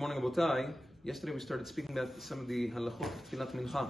morning, Abotai. Yesterday we started speaking about some of the halachot of Tfilat Mincha.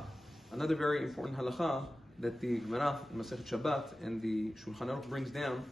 Another very important halacha that the Gemara in Masechet Shabbat and the Shulchan Aruch brings down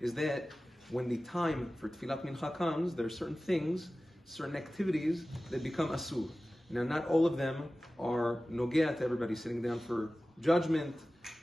is that when the time for Tfilat Mincha comes, there are certain things, certain activities that become asur. Now, not all of them are nogea to everybody sitting down for judgment.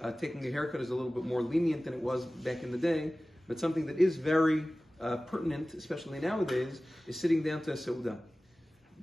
Uh, taking a haircut is a little bit more lenient than it was back in the day, but something that is very uh, pertinent, especially nowadays, is sitting down to a Seudah.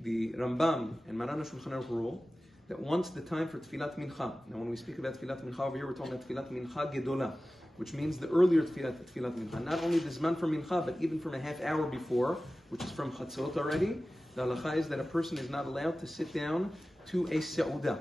The Rambam and Marana Shulchan Aruch rule that once the time for Tfilat Mincha, now when we speak about Tfilat Mincha over here, we're talking about Tfilat Mincha Gedola, which means the earlier Tfilat, tfilat Mincha. Not only the Zman for Mincha, but even from a half hour before, which is from Chatzot already, the halacha is that a person is not allowed to sit down to a Seudah.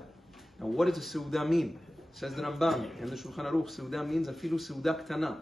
Now, what does a Seudah mean? Says the Rambam and the Shulchan Aruch, Seudah means afilu Seudah Ktana.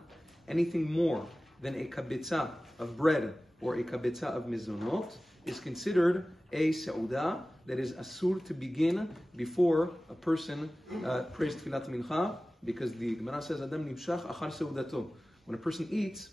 Anything more than a kabitza of bread or a kabitza of mizonot is considered a seudah that is asur to begin before a person uh, prays tfilat mincha because the Gemara says adam nimshach achar seudato. When a person eats,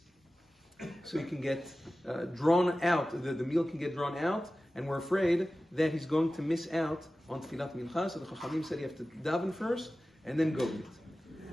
so he can get uh, drawn out, the, the meal can get drawn out, and we're afraid that he's going to miss out on tfilat mincha. So the Chachamim said you have to daven first and then go eat.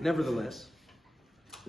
Nevertheless,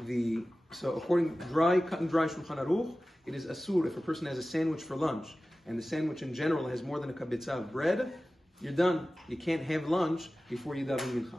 the so according dry cut and dry Shulchan Aruch, it is asur if a person has a sandwich for lunch and the sandwich in general has more than a kabitza of bread, you're done. You can't have lunch before you daven mincha.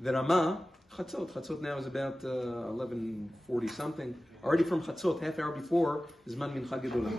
The Rama chatzot chatzot now is about uh, eleven forty something. Already from chatzot, half hour before zman mincha gedolah.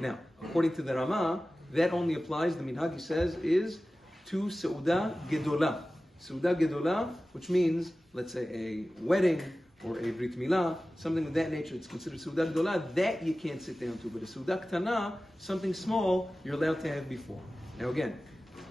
Now, according to the Rama, that only applies. The minhag he says is to seudah gedolah. Seudah gedolah, which means let's say a wedding or a brit milah, something of that nature, it's considered sudah gdolah, that you can't sit down to. But a sudah ktana, something small, you're allowed to have before. Now again,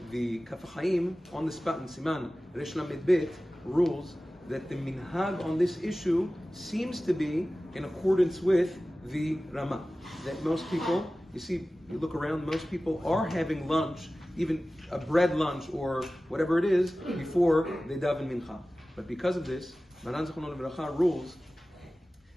the Kaf HaChaim on the spot in Siman Resh Bet rules that the minhag on this issue seems to be in accordance with the Rama. That most people, you see, you look around, most people are having lunch, even a bread lunch or whatever it is, before they daven mincha. But because of this, Maran Zechon rules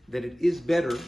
that it is better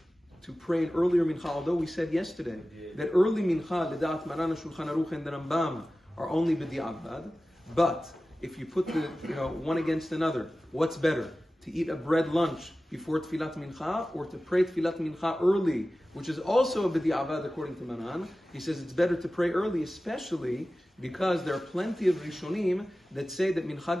to pray an earlier mincha, although we said yesterday that early mincha, the dat Maran Shulchan Aruch and the Rambam are only b'di'avad, but if you put the you know one against another, what's better? To eat a bread lunch before tfilat mincha, or to pray tfilat mincha early, which is also a b'di'avad according to Manan. He says it's better to pray early, especially because there are plenty of rishonim that say that mincha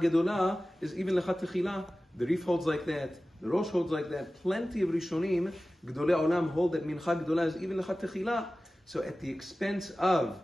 gedolah is even lechat the Rif holds like that. The Rosh holds like that. Plenty of Rishonim, Gdolei Olam, hold that Mincha Gedolah is even Lechatchila. So at the expense of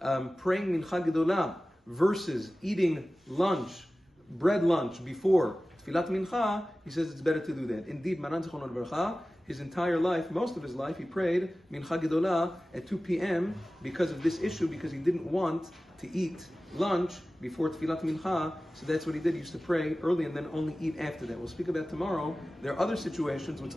um, praying Mincha Gedolah versus eating lunch, bread lunch before Tfilat Mincha, he says it's better to do that. Indeed, Maran Zechon his entire life, most of his life, he prayed Mincha Gedolah at 2 p.m. because of this issue, because he didn't want to eat lunch before Tfilat Mincha, so that's what he did. He used to pray early and then only eat after that. We'll speak about tomorrow. There are other situations which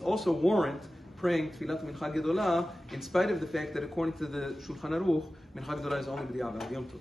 also warrant praying Tfilat Mincha Gedolah, in spite of the fact that according to the Shulchan Aruch, Mincha Gedolah is only B'di'avad. Yom Tov.